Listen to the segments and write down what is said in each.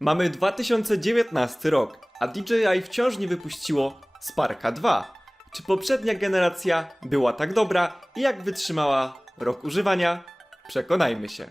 Mamy 2019 rok, a DJI wciąż nie wypuściło Sparka 2. Czy poprzednia generacja była tak dobra i jak wytrzymała rok używania? Przekonajmy się.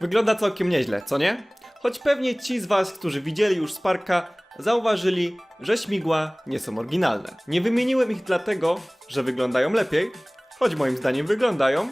Wygląda całkiem nieźle, co nie? Choć pewnie ci z was, którzy widzieli już Sparka, zauważyli, że śmigła nie są oryginalne. Nie wymieniłem ich dlatego, że wyglądają lepiej, choć moim zdaniem wyglądają,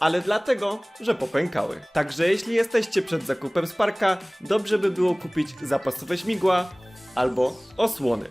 ale dlatego, że popękały. Także jeśli jesteście przed zakupem Sparka, dobrze by było kupić zapasowe śmigła albo osłony.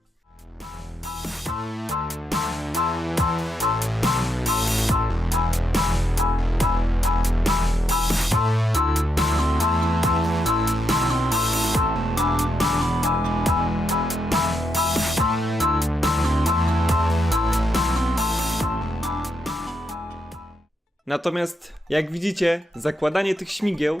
Natomiast, jak widzicie, zakładanie tych śmigieł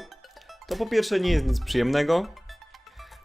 to po pierwsze nie jest nic przyjemnego,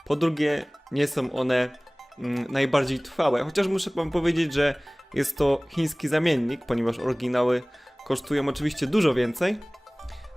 po drugie nie są one mm, najbardziej trwałe, chociaż muszę wam powiedzieć, że jest to chiński zamiennik, ponieważ oryginały kosztują oczywiście dużo więcej.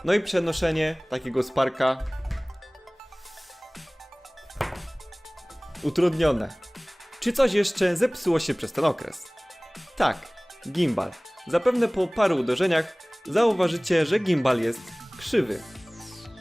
No i przenoszenie takiego Sparka utrudnione. Czy coś jeszcze zepsuło się przez ten okres? Tak, gimbal. Zapewne po paru uderzeniach zauważycie, że gimbal jest krzywy.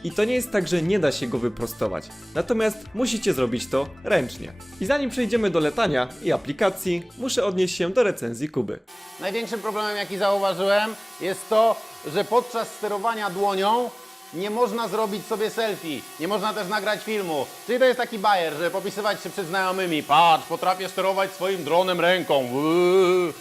I to nie jest tak, że nie da się go wyprostować. Natomiast musicie zrobić to ręcznie. I zanim przejdziemy do latania i aplikacji, muszę odnieść się do recenzji Kuby. Największym problemem, jaki zauważyłem, jest to, że podczas sterowania dłonią nie można zrobić sobie selfie, nie można też nagrać filmu. Czyli to jest taki bajer, że popisywać się przed znajomymi. Patrz, potrafię sterować swoim dronem ręką. Uuu.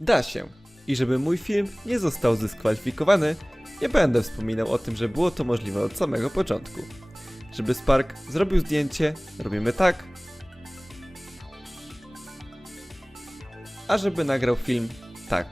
Da się. I żeby mój film nie został dyskwalifikowany, nie będę wspominał o tym, że było to możliwe od samego początku. Żeby Spark zrobił zdjęcie, robimy tak. A żeby nagrał film, tak.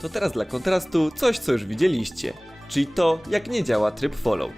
To teraz dla kontrastu coś, co już widzieliście, czyli to, jak nie działa tryb follow.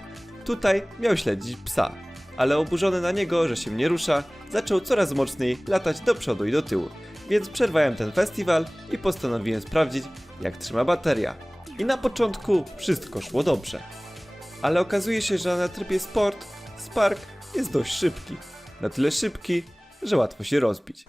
Tutaj miał śledzić psa, ale oburzony na niego, że się nie rusza, zaczął coraz mocniej latać do przodu i do tyłu. Więc przerwałem ten festiwal i postanowiłem sprawdzić, jak trzyma bateria. I na początku wszystko szło dobrze. Ale okazuje się, że na trybie sport Spark jest dość szybki. Na tyle szybki, że łatwo się rozbić.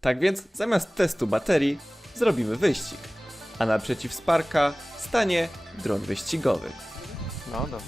Tak więc zamiast testu baterii zrobimy wyścig. A naprzeciw Sparka stanie dron wyścigowy. No.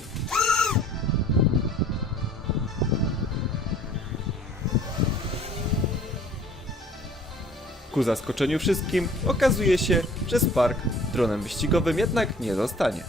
Ku zaskoczeniu wszystkim okazuje się, że Spark dronem wyścigowym jednak nie zostanie.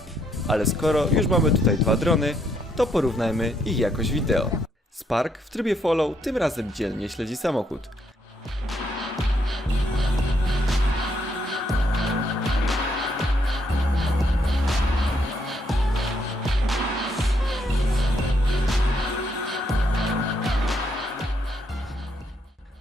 Ale skoro już mamy tutaj dwa drony, to porównajmy ich jakość wideo. Spark w trybie follow tym razem dzielnie śledzi samochód.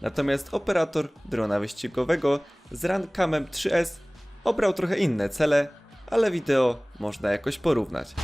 Natomiast operator drona wyścigowego z Runcamem 3S obrał trochę inne cele, ale wideo można jakoś porównać.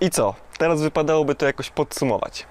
I co? Teraz wypadałoby to jakoś podsumować.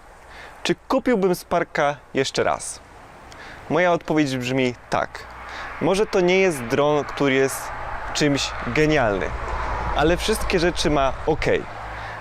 Czy kupiłbym Sparka jeszcze raz? Moja odpowiedź brzmi tak. Może to nie jest dron, który jest czymś genialny, ale wszystkie rzeczy ma ok.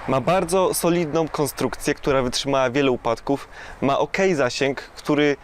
Ma bardzo solidną konstrukcję, która wytrzymała wiele upadków. Ma ok zasięg, który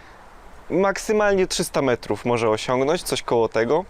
maksymalnie 300 metrów może osiągnąć, coś koło tego.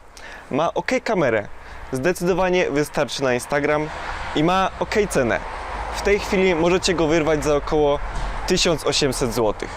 Ma ok kamerę, zdecydowanie wystarczy na Instagram i ma ok cenę. W tej chwili możecie go wyrwać za około 1800 zł.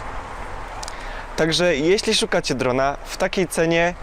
Także jeśli szukacie drona w takiej cenie,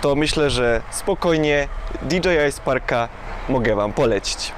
to myślę, że spokojnie DJI Sparka mogę Wam polecić.